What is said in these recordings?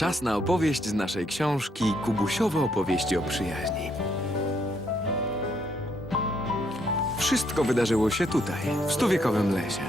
Czas na opowieść z naszej książki Kubusiowe opowieści o przyjaźni. Wszystko wydarzyło się tutaj, w stuwiekowym lesie.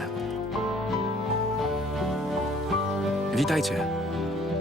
Witajcie.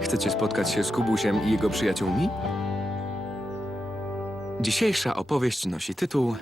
Chcecie spotkać się z Kubusiem i jego przyjaciółmi? Dzisiejsza opowieść nosi tytuł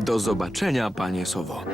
Do zobaczenia, panie Sowo.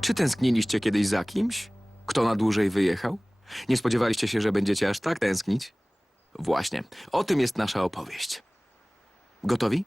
Czy tęskniliście kiedyś za kimś? Kto na dłużej wyjechał? Nie spodziewaliście się, że będziecie aż tak tęsknić? Właśnie, o tym jest nasza opowieść. Gotowi?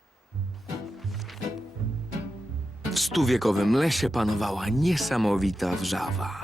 W stuwiekowym lesie panowała niesamowita wrzawa.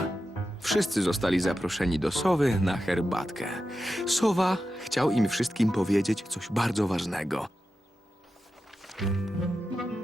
Wszyscy zostali zaproszeni do sowy na herbatkę. Sowa chciał im wszystkim powiedzieć coś bardzo ważnego.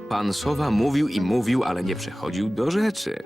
Pan Sowa mówił i mówił, ale nie przechodził do rzeczy.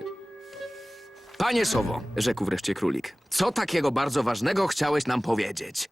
Panie Sowo, rzekł wreszcie królik, co takiego bardzo ważnego chciałeś nam powiedzieć?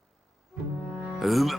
"Ym,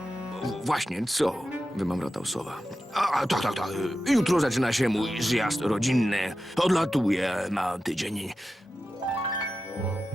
Właśnie, co? Wymamrotał Sowa. A, tak, tak, tak. Jutro zaczyna się mój zjazd rodzinny. Odlatuję na tydzień.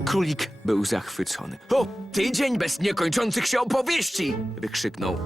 Królik był zachwycony. O, tydzień bez niekończących się opowieści! Wykrzyknął.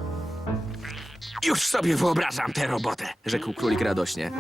Już sobie wyobrażam tę robotę, rzekł królik radośnie.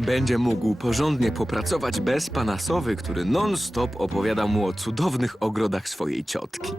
Będzie mógł porządnie popracować bez pana Sowy, który non-stop opowiada mu o cudownych ogrodach swojej ciotki.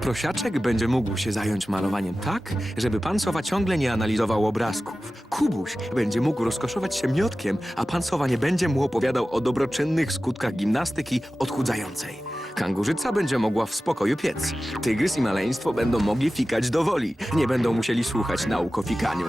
Prosiaczek będzie mógł się zająć malowaniem tak, żeby pan Sowa ciągle nie analizował obrazków. Kubuś będzie mógł rozkoszować się miotkiem, a pan Sowa nie będzie mu opowiadał o dobroczynnych skutkach gimnastyki odchudzającej. Kangurzyca będzie mogła w spokoju piec. Tygrys i maleństwo będą mogli fikać do woli. Nie będą musieli słuchać nauk o fikaniu.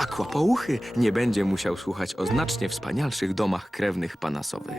A kłopouchy nie będzie musiał słuchać o znacznie wspanialszych domach krewnych pana Sowy.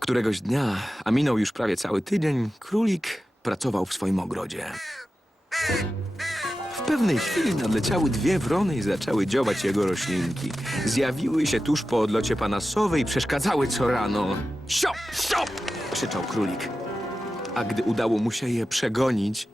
Któregoś dnia, a minął już prawie cały tydzień, królik pracował w swoim ogrodzie. W pewnej chwili nadleciały dwie wrony i zaczęły dziobać jego roślinki. Zjawiły się tuż po odlocie pana sowy i przeszkadzały co rano. Siop, siop! krzyczał królik. A gdy udało mu się je przegonić,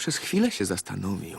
przez chwilę się zastanowił.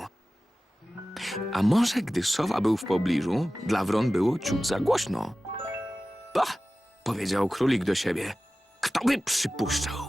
A może gdy sowa był w pobliżu, dla wron było ciut za głośno. Bah! powiedział królik do siebie. Kto by przypuszczał?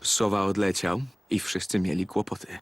Sowa odleciał i wszyscy mieli kłopoty.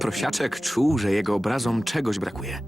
Prosiaczek czuł, że jego obrazom czegoś brakuje.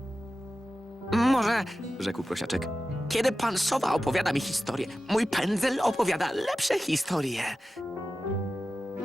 Może, rzekł prosiaczek, kiedy pan Sowa opowiada mi historię, mój pędzel opowiada lepsze historie.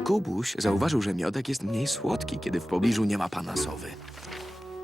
Kubuś zauważył, że miodek jest mniej słodki, kiedy w pobliżu nie ma pana Sowy.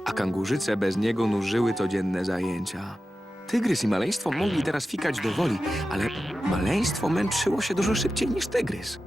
A kangurzyce bez niego nużyły codzienne zajęcia. Tygrys i maleństwo mogli teraz fikać do woli, ale maleństwo męczyło się dużo szybciej niż tygrys.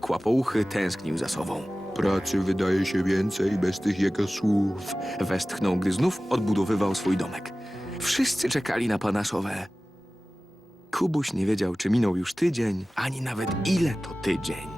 Kłapouchy tęsknił za sobą. Pracy wydaje się więcej bez tych jego słów. Westchnął, gdy znów odbudowywał swój domek. Wszyscy czekali na pana Sowę. Kubuś nie wiedział, czy minął już tydzień, ani nawet ile to tydzień.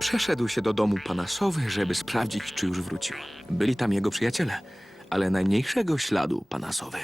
Przeszedł się do domu pana Sowy, żeby sprawdzić, czy już wrócił. Byli tam jego przyjaciele, ale najmniejszego śladu pana Sowy.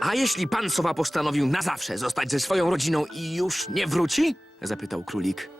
A jeśli pan Sowa postanowił na zawsze zostać ze swoją rodziną i już nie wróci? Zapytał królik.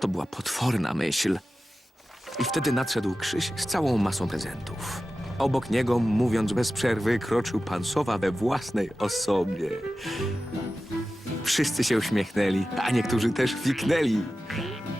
To była potworna myśl. I wtedy nadszedł Krzyś z całą masą prezentów. Obok niego, mówiąc bez przerwy, kroczył pan Sowa we własnej osobie. Wszyscy się uśmiechnęli, a niektórzy też fiknęli.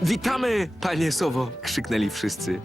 Witamy, panie Sowo! krzyknęli wszyscy.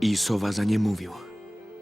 I Sowa za nie mówił.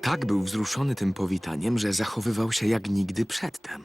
Tak był wzruszony tym powitaniem, że zachowywał się jak nigdy przedtem.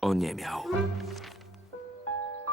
Oniemiał.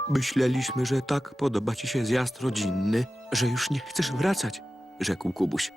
Myśleliśmy, że tak podoba ci się zjazd rodzinny, że już nie chcesz wracać, rzekł Kubuś.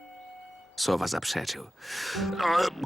Sowa zaprzeczył.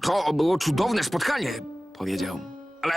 To było cudowne spotkanie, powiedział. Ale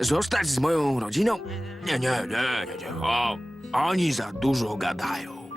zostać z moją rodziną? Nie, nie, nie, nie, nie. O, oni za dużo gadają.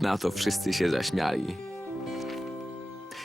Na to wszyscy się zaśmiali.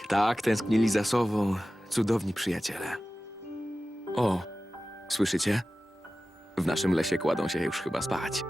Tak tęsknili za sobą cudowni przyjaciele. O, słyszycie? W naszym lesie kładą się już chyba spać.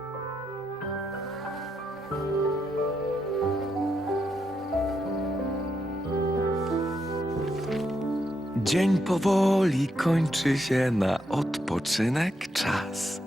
Dzień powoli kończy się na odpoczynek czas.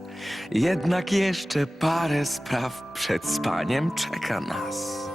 Jednak jeszcze parę spraw przed spaniem czeka nas.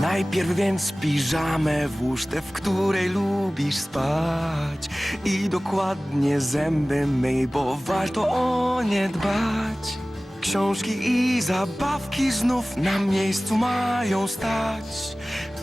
Najpierw więc piżamę włóż tę, w której lubisz spać I dokładnie zęby myj, bo warto o nie dbać Książki i zabawki znów na miejscu mają stać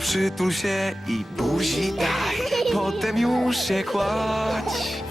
Przytul się i buzi daj, potem już się kładź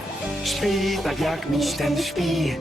Śpi tak jak miś ten śpi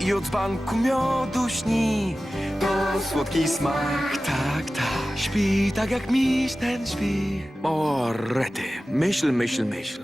i od dzbanku miodu śni To słodki smak, tak, tak Śpi tak jak miś ten śpi O, rety. Myśl, myśl, myśl.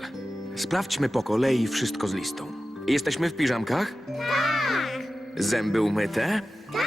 Sprawdźmy po kolei wszystko z listą. Jesteśmy w piżamkach? Tak. Zęby umyte? Tak.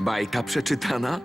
Bajka przeczytana?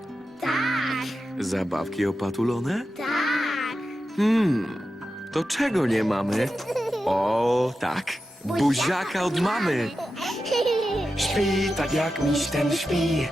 Zabawki opatulone? Tak. Hmm, to czego nie mamy? O, tak. Buziaka od mamy. Śpi tak jak miś ten śpi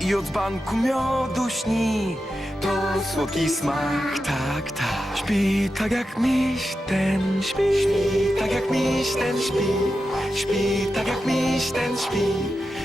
i od dzbanku miodu śni To słodki smak, tak, tak Śpi tak jak miś ten śpi Śpi tak jak miś ten śpi Śpi tak jak miś ten śpi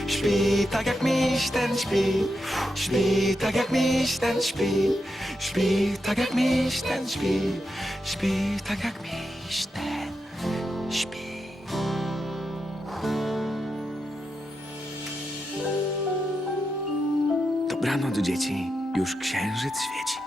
Śpi tak jak miś ten śpi Śpi tak jak miś ten śpi Śpi tak jak miś ten śpi Śpi tak jak miś ten śpi Dobranoc, dzieci. Już księżyc świeci.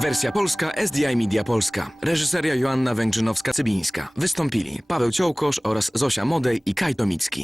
Wersja polska SDI Media Polska. Reżyseria Joanna Węgrzynowska-Cybińska. Wystąpili Paweł Ciołkosz oraz Zosia Modej i Kaj Tomicki.